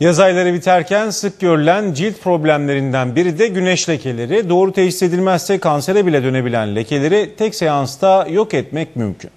Yaz ayları biterken sık görülen cilt problemlerinden biri de güneş lekeleri. Doğru teşhis edilmezse kansere bile dönebilen lekeleri tek seansta yok etmek mümkün.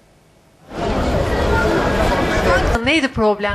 Neydi problem?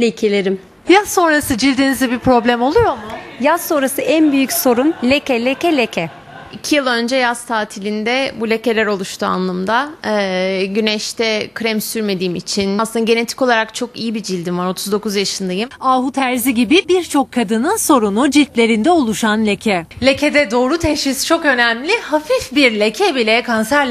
lekelerim. Yaz sonrası cildinizde bir problem oluyor mu? Yaz sonrası en büyük sorun leke leke leke. İki yıl önce yaz tatilinde bu lekeler oluştu alnımda. Ee, güneşte krem sürmediğim için. Aslında genetik olarak çok iyi bir cildim var. 39 yaşındayım. Ahu Terzi gibi birçok kadının sorunu ciltlerinde oluşan leke. Lekede doğru teşhis çok önemli. Hafif bir leke bile kanser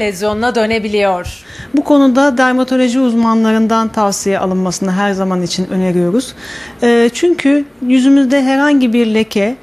lezyonuna dönebiliyor. Bu konuda dermatoloji uzmanlarından tavsiye alınmasını her zaman için öneriyoruz. Ee, Çünkü yüzümüzde herhangi bir leke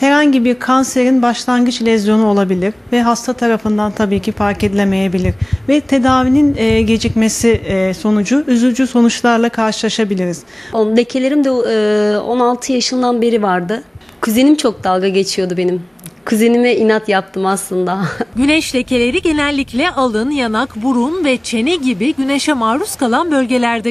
herhangi bir kanserin başlangıç lezyonu olabilir ve hasta tarafından tabii ki fark edilemeyebilir ve tedavinin e, gecikmesi e, sonucu üzücü sonuçlarla karşılaşabiliriz. Lekelerim de e, 16 yaşından beri vardı. Kuzenim çok dalga geçiyordu benim. Kuzenime inat yaptım aslında. Güneş lekeleri genellikle alın, yanak, burun ve çene gibi güneşe maruz kalan bölgelerde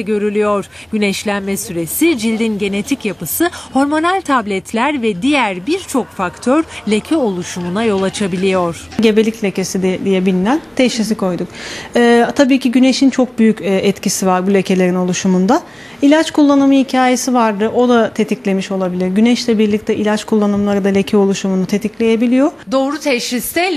görülüyor. Güneşlenme süresi, cildin genetik yapısı, hormonal tabletler ve diğer birçok faktör leke oluşumuna yol açabiliyor. Gebelik lekesi de- diye bilinen teşhisi koyduk. Ee, tabii ki güneşin çok büyük e, etkisi var bu lekelerin oluşumunda. İlaç kullanımı hikayesi vardı. O da tetiklemiş olabilir. Güneşle birlikte ilaç kullanımları da leke oluşumunu tetikleyebiliyor. Doğru teşhiste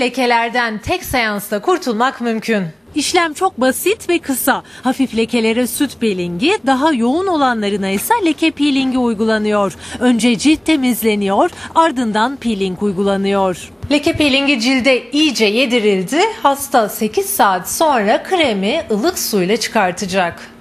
lekelerden tek seansta kurtulmak mümkün. İşlem çok basit ve kısa. Hafif lekelere süt peelingi, daha yoğun olanlarına ise leke peelingi uygulanıyor. Önce cilt temizleniyor, ardından peeling uygulanıyor. Leke peelingi cilde iyice yedirildi. Hasta 8 saat sonra kremi ılık suyla çıkartacak.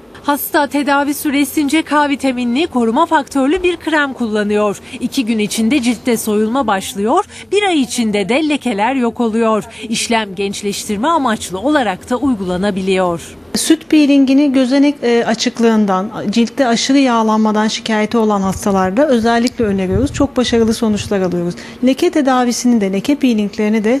Hasta tedavi süresince K vitaminli koruma faktörlü bir krem kullanıyor. İki gün içinde ciltte soyulma başlıyor, bir ay içinde de lekeler yok oluyor. İşlem gençleştirme amaçlı olarak da uygulanabiliyor. Süt peelingini gözenek e, açıklığından, ciltte aşırı yağlanmadan şikayeti olan hastalarda özellikle öneriyoruz. Çok başarılı sonuçlar alıyoruz. Leke tedavisini de, leke peelinglerini de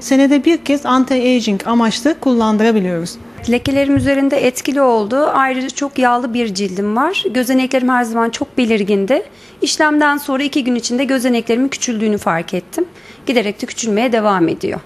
senede bir kez anti-aging amaçlı kullandırabiliyoruz. Lekelerim üzerinde etkili oldu. Ayrıca çok yağlı bir cildim var. Gözeneklerim her zaman çok belirgindi. İşlemden sonra iki gün içinde gözeneklerimin küçüldüğünü fark ettim. Giderek de küçülmeye devam ediyor.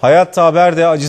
Hayatta Haber de acı